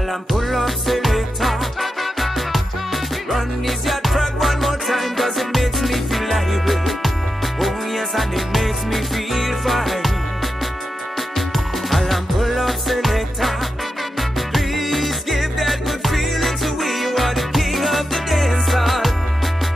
Alarm pull up selector. Run this yard track one more time, cause it makes me feel like it. Oh yes, and it makes me feel fine. Alarm pull up selector. Please give that good feeling to we. You are the king of the dance hall.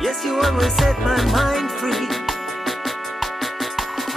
Yes, you always set my mind free.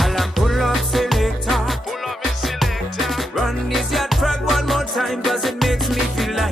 Alarm pull up selector. Pull up selector. Run this yard track one more time cause it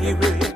me irate.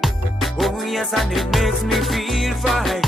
Oh yes, and it makes me feel fine.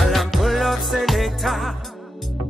Alarm pull up selector.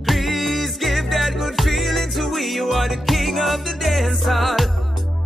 Please give that good feeling to we. You are the king of the dance hall.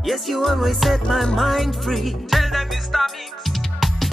Yes, you always set my mind free. Tell them Mr. Mix.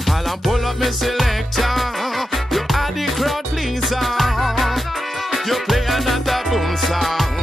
Alarm pull up me selector. You are the crowd pleaser. You play another boom song.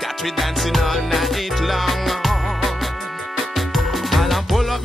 Got me dancing all night long.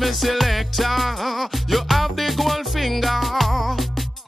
Me selector. Uh, you have the gold finger.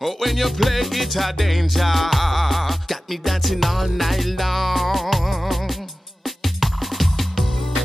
Oh, when you play it a danger. Got me dancing all night long.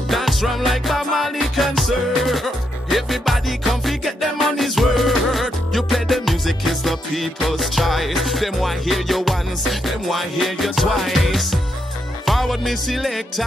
Dance from like Bob Marley can serve. Everybody come get them on his word. You play the music is the people's choice. Them want hear you once, them want hear you twice. Forward me selector.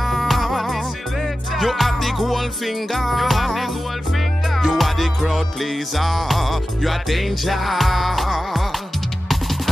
You have the gold finger. Crowd pleaser. You are danger.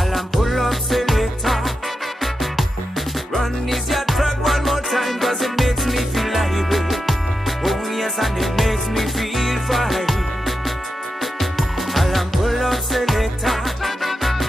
Alarm pull up selector. Run this yard track one more time cause it makes me feel irate. Oh yes, and it makes me feel fine. Alarm pull up selector.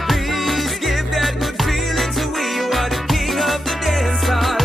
Please give that good feeling to we. You are the king of the dance hall.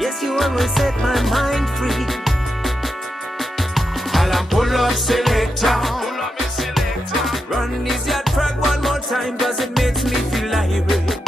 Yes, you always set my mind free. Alarm pull up selector. Run this yard track one more time cause it makes me feel irate.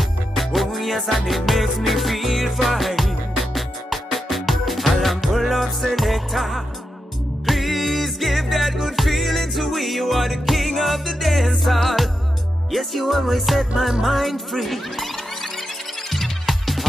Oh yes, and it makes me feel fine. Alarm pull up selector. Please give that good feeling to we. You are the king of the dance hall. Yes, you always set my mind free.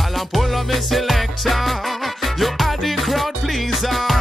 Alarm pull up me selector. You are the crowd pleaser.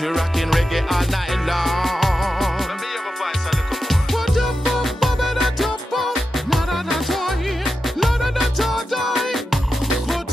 You rocking reggae all night long. Let me voice a little more. Up, up, toy, toy. Up, up,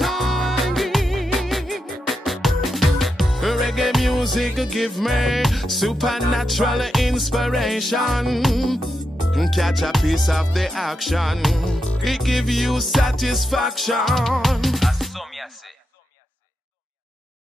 toy. Reggae music give me supernatural inspiration. Catch a piece of the action. It give you satisfaction. As some say.